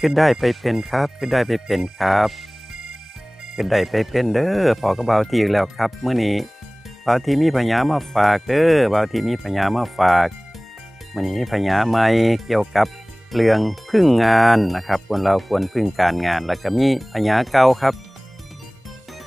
ขึ้นได้ไปเป็นครับ ขึ้นได้ไปเป็นครับ ขึ้นได้ไปเป็นเด้อพอกระเบาทีอีกแล้วครับเมื่อนี้เบาทีมีพญามาฝากเด้อเบาทีมีพญามาฝากมื่อนี้มีพญาใหม่เกี่ยวกับเรื่องพึ่งงานนะครับควรเราควรพึ่งการงาน แล้วก็มีพญาเก่าครับ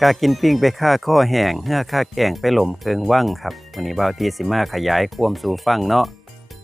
กากินปิ้งไปฆ่าข้อแห้งเพื่อฆ่าแก่งไปหล่มเคิงว่างครับวันนี้เบาทีสิมาขยายความสู่ฟั่งเนาะ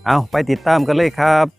เอาไปติดตามกันเลยครับ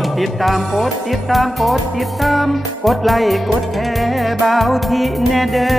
ดติดตามกดติดตามกดติดตาม กดไลค์กดแชร์บ่าวที่แน่เด้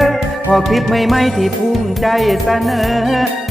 อพอคลิปใหม่ๆที่ภูมิใจเสนอ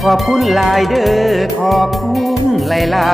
ขอบคุณหลายเด้อขอบคุณหลา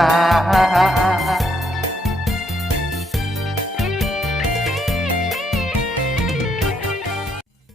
ยๆ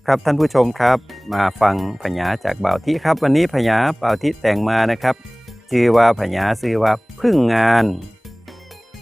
ครับท่านผู้ชมครับมาฟังพญาจากบ่าวที่ครับ วันนี้พญาบ่าวที่แต่งมานะครับชื่อว่าพญาชื่อว่าพึ่งงาน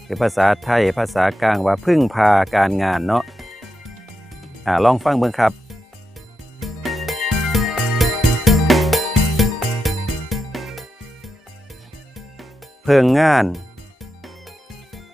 คือภาษาไทยภาษากลางว่าพึ่งพาการงานเนาะอ่าลองฟังเบิ่งครับ เพิงงาน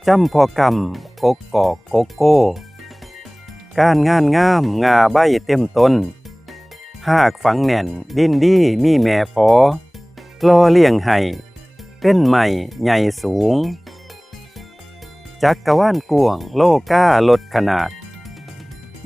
จำพอกรรมกกกอกโกโก้ การงานงามงาใบเต็มต้น หากฝังแน่นดินดีมีแม่พอรอเลี้ยงให้เป็นใหม่ใหญ่สูง จักกรว่านกวงโลก้าลดขนาด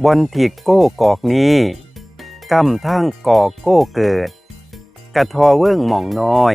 บอนที่โก้กอกนี้กำทั้งก่อโก้เกิด กระทอเวิ้งหม่องน้อย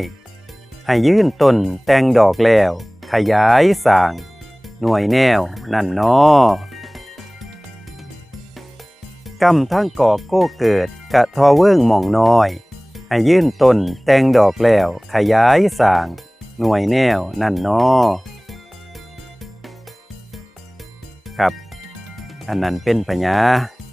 ให้ยื่นต้นแตงดอกแล้ว ขยายสาง หน่วยแนวนั่นนอกำทั้งก่อโก้เกิด กระทอเวิ้งหม่องน้อย ให้ยื่นต้นแตงดอกแล้ว ขยายสาง หน่วยแนวนั่นนอ ครับ อันนั้นเป็นปัญญา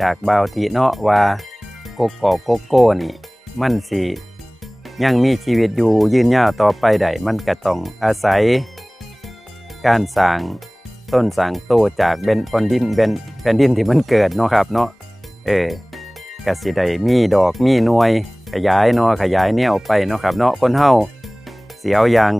จากบาวทีเนาะว่าโกโกโกโก้นี่ มันสิยังมีชีวิตอยู่ยืนยาวต่อไปได้มันก็ต้องอาศัย การสร้างต้นสร้างโตจากเบนแผ่นดินเบนแผ่นดินที่มันเกิดเนาะครับเนาะเออกสิได้มีดอกมีหน่วย ขยายเนาะขยายแนวไปเนาะครับเนาะคนเฮาเสียเอายาง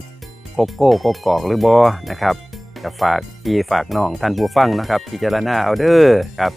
โกโก้โกกอกหรือบอนะครับ จะฝากพี่ฝากน้องท่านผู้ฟังนะครับพิจารณาเอาเด้อครับ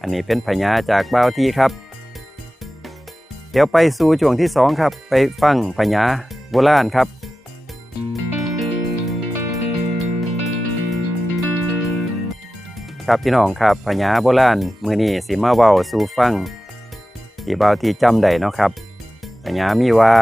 อันนี้เป็นพญาจากบ่าวทีครับ เดี๋ยวไปสู่ช่วงที่สองครับ ไปฟังพญาโบราณครับครับพี่น้องครับพญาโบราณมือนี้สีมาเว้าสู่ฟังที่บ่าวทีจำได้เนาะครับพญามีว่า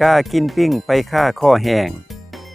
กล้ากินปิ้งไปฆ่าข้อแห้ง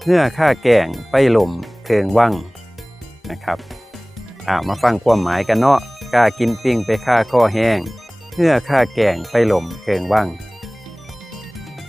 เพื่อค่าแกงไปหล่ม เคืองว่างนะครับอ่ามาฟังความหมายกันเนาะกล้ากินปิ้งไปค่าข้อแห้งเพื่อค่าแกงไปหล่มเคืองว่าง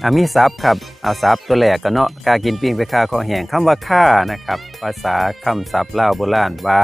อามีศัพท์ครับเอาศัพท์ตัวแรกกันเนาะกล้ากินปิ้งไปค่าข้อแห้งคำว่าค่านะครับ ภาษาคำศัพท์ลาวโบราณว่า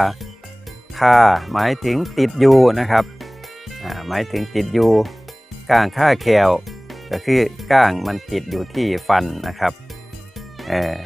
ค่าหมายถึงติดอยู่นะครับหมายถึงติดอยู่ก้างค่าแคลก็คือก้างมันติดอยู่ที่ฟันนะครับเออ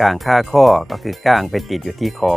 กลางค่าข้อก็คือก้างไปติดอยู่ที่คอ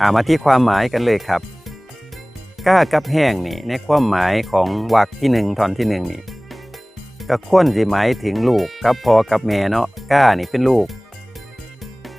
อ่ามาที่ความหมายกันเลยครับ ก้ากับแห้งนี่ในความหมายของวรรคที่หนึ่งทอนที่หนึ่งนี่ก็ควรสิหมายถึงลูกกับพอกับแม่เนาะก้านี่เป็นลูก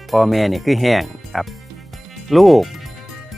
พอแม่นี่คือแห้งครับ ลูก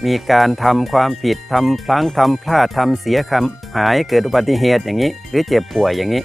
มีการทำความผิดทำพลั้งทำพลาดทำเสียคำหายเกิดอุบัติเหตุอย่างนี้ หรือเจ็บป่วยอย่างนี้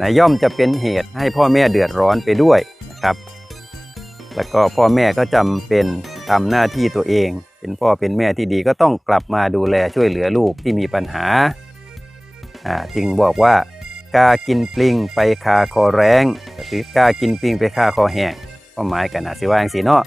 นะย่อมจะเป็นเหตุให้พ่อแม่เดือดร้อนไปด้วยนะครับ แล้วก็พ่อแม่ก็จำเป็นทำหน้าที่ตัวเอง เป็นพ่อเป็นแม่ที่ดีก็ต้องกลับมาดูแลช่วยเหลือลูกที่มีปัญหาอ่าจึงบอกว่ากากินปลิงไปคาคอแรงก็คือกากินปลิงไปคาคอแห้งความหมายกันนะสิว่าอย่างสีเนาะ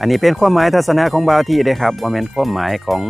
อันนี้เป็นความหมายทัศนะของบาวที่เลยครับว่าเป็นความหมายของ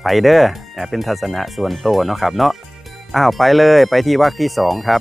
ไฟเดอร์เป็นทัศนะส่วนตัวเนาะครับเนาะอ้าวไปเลยไปที่วรรคที่สองครับ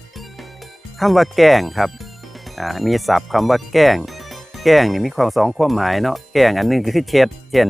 คำว่าแกล้งครับอ่ามีศัพท์คำว่าแกล้ง แกงนี่มีความสองความหมายเนาะแกงอันหนึงคือเช็ด เช่น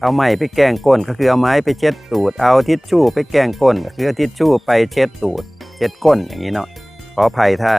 เอาไม้ไปแกงก้นก็คือเอาไม้ไปเช็ดตูด เอาทิชชู่ไปแกงก้นก็คือเอาทิชชู่ไปเช็ดตูด เช็ดก้นอย่างนี้เนาะขออภัยถ้า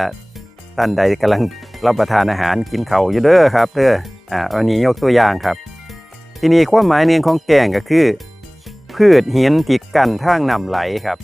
ท่านใดกำลังรับประทานอาหารกินเข่าอยู่เด้อครับเด้ออ่าอันนี้ยกตัวอย่างครับ ทีนี้ความหมายหนึงของแกงก็คือ พืชหินที่กั้นทางน้ำไหลครับ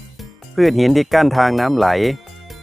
พืชหินที่กั้นทางน้ำไหล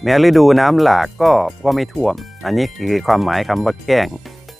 แม้ฤดูน้ำหลากก็ก็ไม่ท่วม อันนี้คือความหมายคำว่าแกล้ง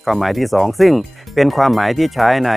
ความหมายที่สองซึ่งเป็นความหมายที่ใช้ใน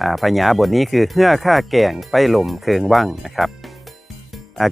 อ่าพญาบทนี้คือเฮื่อค่าแก่งไปหล่มเคืองว่างนะครับ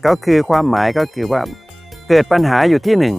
ก็คือความหมายก็คือว่าเกิดปัญหาอยู่ที่หนึ่ง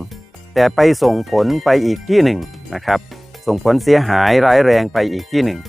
แต่ไปส่งผลไปอีกที่หนึ่งนะครับส่งผลเสียหายร้ายแรงไปอีกที่หนึ่ง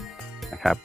นะครับ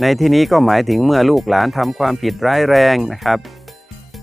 ในที่นี้ก็หมายถึงเมื่อลูกหลานทำความผิดร้ายแรงนะครับ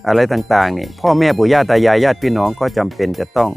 อะไรต่างๆนี่พ่อแม่ปู่ย่าตายายญาติพี่น้องก็จำเป็นจะต้อง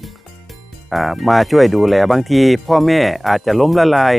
อมาช่วยดูแลบางที พ่อแม่อาจจะล้มละลาย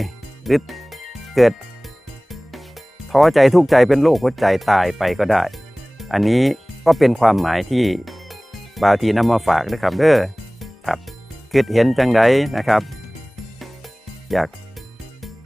หรือเกิดท้อใจทุกข์ใจเป็นโรคหัวใจตายไปก็ได้ อันนี้ก็เป็นความหมายที่บาวทีนำมาฝากนะครับเด้อครับคิดเห็นจังไดนะครับ อยาก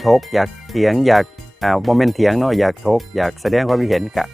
ทกอยากเถียงอยากอ่าโมเมนต์เถียงเนาะอยากทกอยากแสดงความคิดเห็นกะ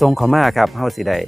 ทรงขามาครับเฮาสิได้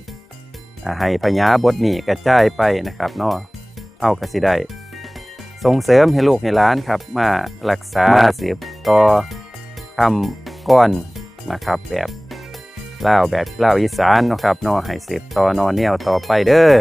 ให้พญาบทนี้กระจายไปนะครับเนาะเฮาก็สิได้ส่งเสริมให้ลูกให้หลานครับมารักษาสืบต่อคำก้อนนะครับแบบเล่าแบบเล่าอีสานนะครับเนาะให้สืบต่อนอแนวต่อไปเด้อ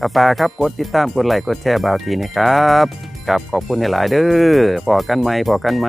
กาฝาครับกดติดตามกดไลค์กดแชร์บาวทีนะครับกับขอบคุณหลายเด้อพอกันไหมพอกันไหม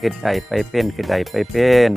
ขึ้นใดไปเป็นขึ้นใดไปเป็น